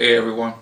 Hey everyone.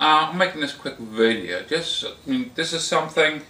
Uh, I'm making this quick video. Just, I mean, this is something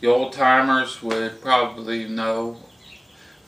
the old timers would probably know,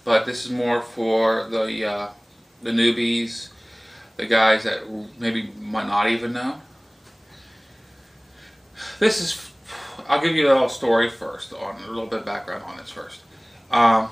but this is more for the uh, the newbies, the guys that maybe might not even know. This is, I'll give you a little story first, on a little bit of background on this first. Um,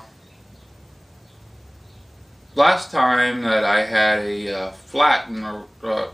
last time that I had a uh, flat the, uh,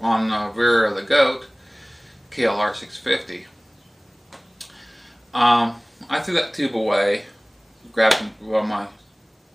on the rear of the goat, KLR 650, um, I threw that tube away, grabbed well, my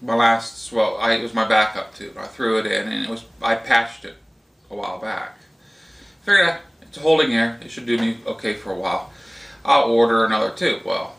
my last, well, I, it was my backup tube. I threw it in and it was, I patched it a while back. Figured it's holding air, it should do me okay for a while. I'll order another tube. Well,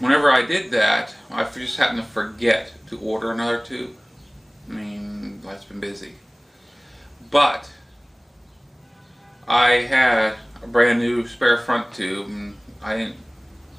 whenever I did that, I just happened to forget to order another tube. I mean, life's been busy. But I had a brand new spare front tube and I didn't,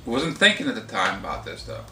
wasn't thinking at the time about this though.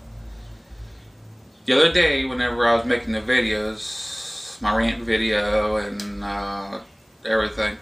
The other day, whenever I was making the videos, my rant video and uh, everything,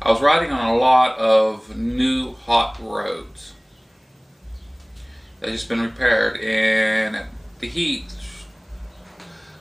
I was riding on a lot of new hot roads just been repaired and the heat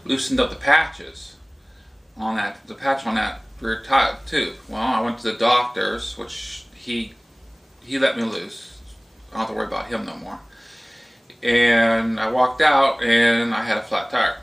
loosened up the patches on that the patch on that rear tooth. Well, I went to the doctor's, which he he let me loose. I don't have to worry about him no more. And I walked out and I had a flat tire.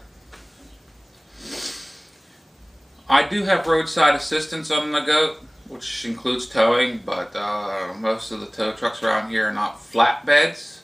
I do have roadside assistance on the goat, which includes towing, but uh, most of the tow trucks around here are not flatbeds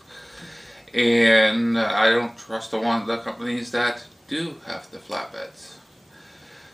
and I don't trust the one of the companies that do have the flatbeds.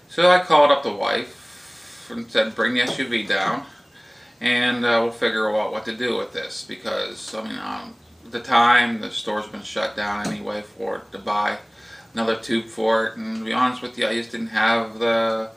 So I called up the wife and said bring the SUV down and uh, we'll figure out what to do with this because I mean um, the time the store's been shut down anyway for to buy another tube for it and to be honest with you I just didn't have the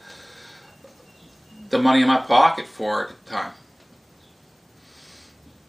the money in my pocket for it at the time.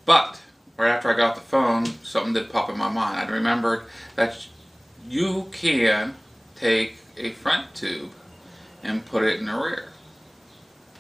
But right after I got the phone, something did pop in my mind. I remembered that you can take a front tube and put it in the rear.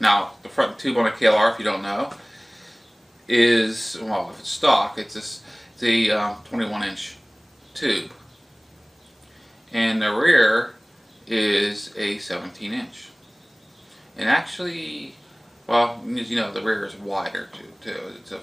Now, the front tube on a KLR, if you don't know, is, well, if it's stock, it's, it's a um, 21 inch tube. And the rear is a 17 inch. And actually, well, as you know, the rear is wider too. too. It's a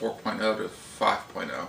4.0 to 5.0.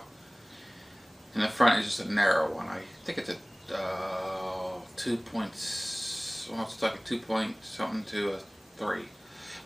And the front is just a narrow one. I think it's a uh, 2 points, well it's like a 2 point something to a 3.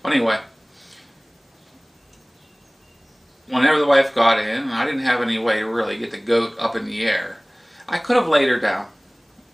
But anyway, whenever the wife got in, I didn't have any way to really get the goat up in the air. I could have laid her down.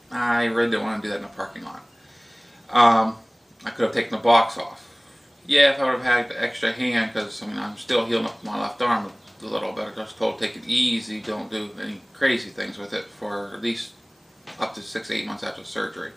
I really didn't want to do that in the parking lot. Um, I could have taken the box off yeah, if I would have had the extra hand, because I mean I'm still healing up my left arm a little bit. I was told take it easy, don't do any crazy things with it for at least up to six, eight months after surgery.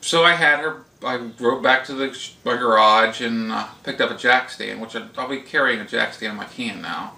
So I had her, I drove back to the, my garage and uh, picked up a jack stand, which I'll be carrying a jack stand in my can now,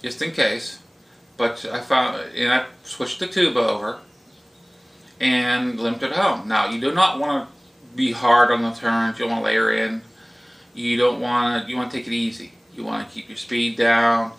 just in case. But I found, and I switched the tube over, and limped it home. Now, you do not want to be hard on the turns. You want to layer in. You don't want to, you want to take it easy. You want to keep your speed down.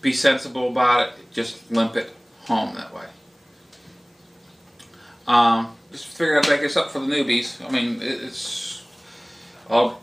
Be sensible about it. Just limp it home that way. Um, just figured I'd make this up for the newbies. I mean, it's, uh,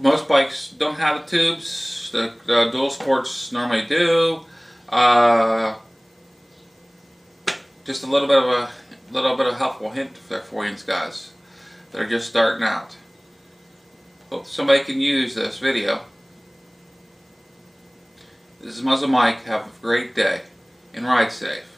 most bikes don't have the tubes. The, the dual sports normally do. Uh, just a little bit of a little bit of helpful hint for you guys that are just starting out. Hope somebody can use this video. This is Muzzle Mike. Have a great day and ride safe.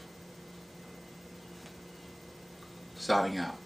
Signing out.